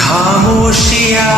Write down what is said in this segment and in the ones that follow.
खामोशिया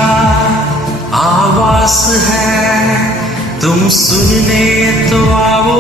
आवास है। तुम सुनने तो आओ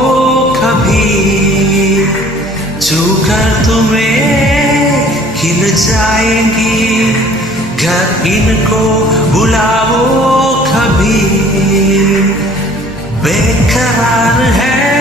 कभी। छूकर तुम्हें खिल जाएँगी घर इनको बुलाओ कभी। बेकरार है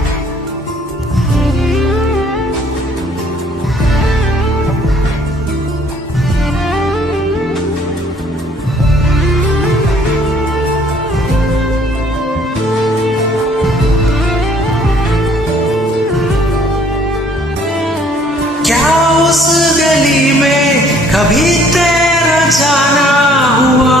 उस गली में कभी तेरा जाना हुआ।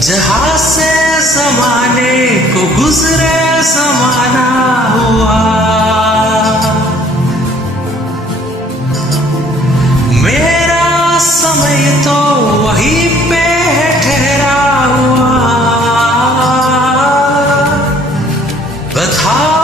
जहाँ से जमाने को गुजरे समाना हुआ। मेरा समय तो वही पे है ठहरा हुआ। क्या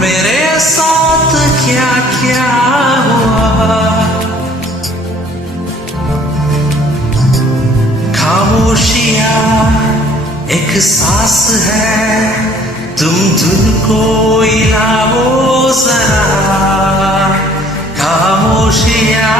मेरे साथ क्या क्या हुआ? खामोशिया एक सांस है। तुम धुन को इलाओ जरा। खामोशिया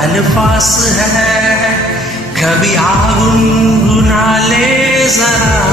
अल्फास है। कभी आगुनगुना ले जरा।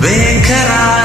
बेकरार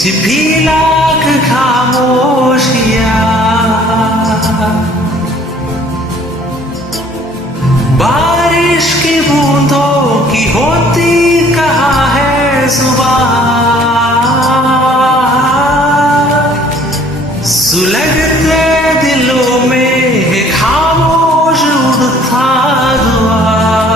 छिपी लाख खामोशिया। बारिश की बूंदों की होती कहा है सुबह?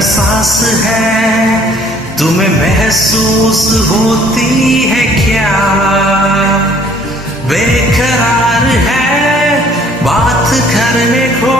एहसास है, तुम्हें महसूस होती है क्या? बेकरार है बात करने को,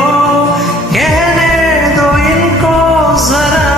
कहने दो इनको जरा।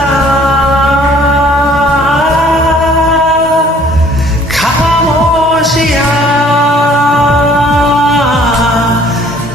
खामोशिया,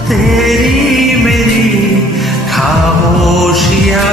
तेरी मेरी खामोशिया।